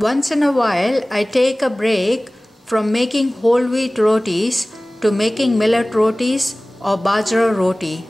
Once in a while, I take a break from making whole wheat rotis to making millet rotis or bajra roti.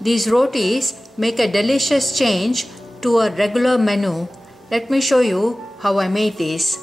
These rotis make a delicious change to a regular menu. Let me show you how I made these.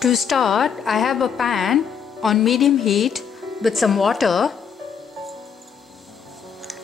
To start, I have a pan on medium heat with some water.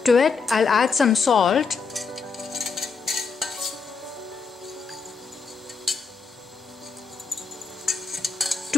To it, I'll add some salt.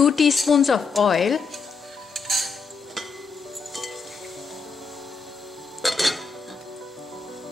Two teaspoons of oil.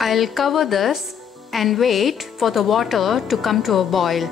I'll cover this and wait for the water to come to a boil.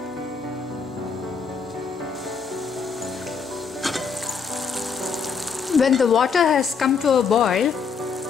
When the water has come to a boil,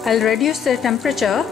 I'll reduce the temperature.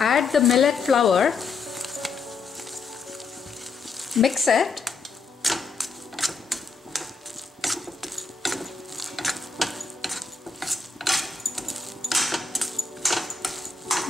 Add the millet flour. Mix it.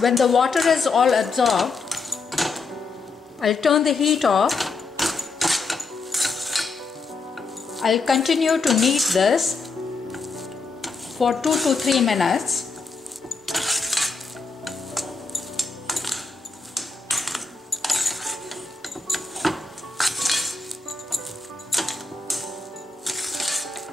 When the water is all absorbed, I'll turn the heat off. I'll continue to knead this for 2 to 3 minutes.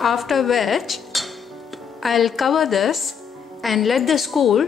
After which I'll cover this and let this cool,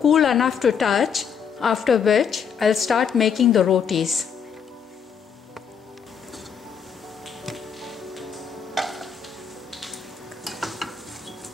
cool enough to touch after which I'll start making the rotis.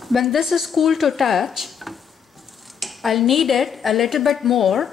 When this is cool to touch, I'll knead it a little bit more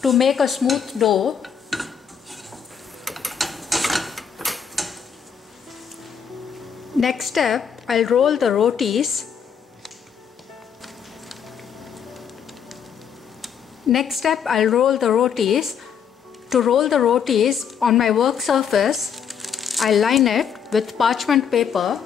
to make a smooth dough. Next step, I'll roll the rotis Next step, I'll roll the rotis. To roll the rotis on my work surface, I line it with parchment paper.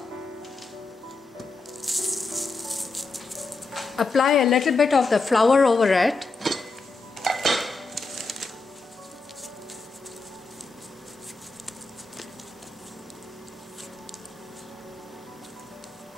Apply a little bit of the flour over it.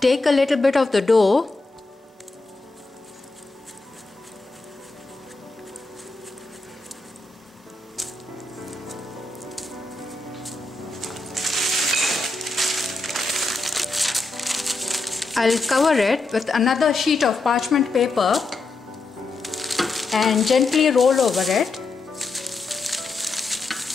Take a little bit of the dough I'll cover it with another sheet of parchment paper and gently roll over it.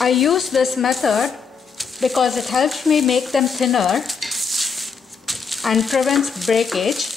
I use this method because it helps me make them thinner and prevents breakage.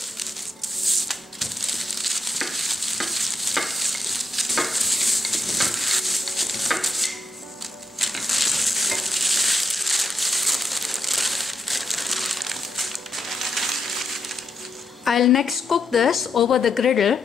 I'll next cook this over the griddle.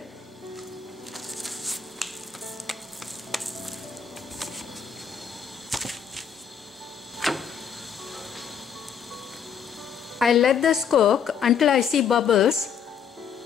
I'll let this cook until I see bubbles,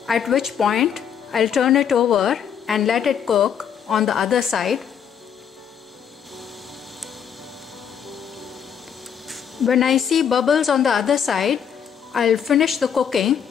at which point I'll turn it over and let it cook on the other side. When I see bubbles on the other side, I'll finish the cooking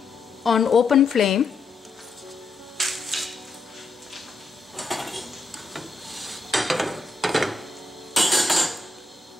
on open flame.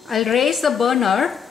I'll raise the burner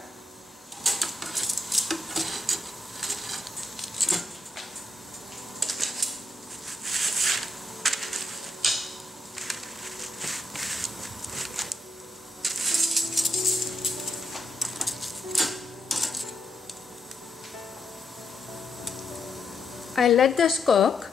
I let this cook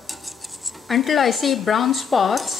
until I see brown spots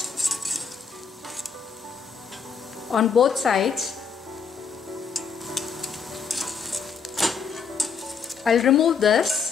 on both sides. I'll remove this.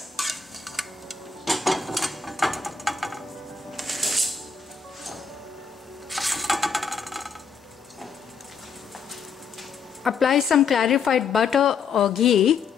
Apply some clarified butter or ghee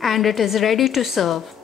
and it is ready to serve.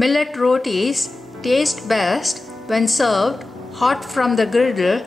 Millet rotis taste best when served hot from the griddle.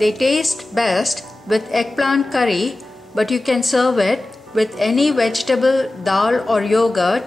They taste best with eggplant curry, but you can serve it with any vegetable, dal, or yogurt.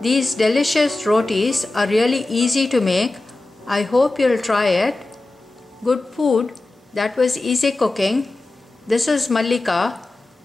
These delicious rotis are really easy to make. I hope you'll try it. Good food. That was easy cooking. This is Mallika.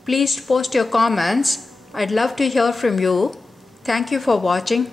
Please post your comments. I'd love to hear from you. Thank you for watching.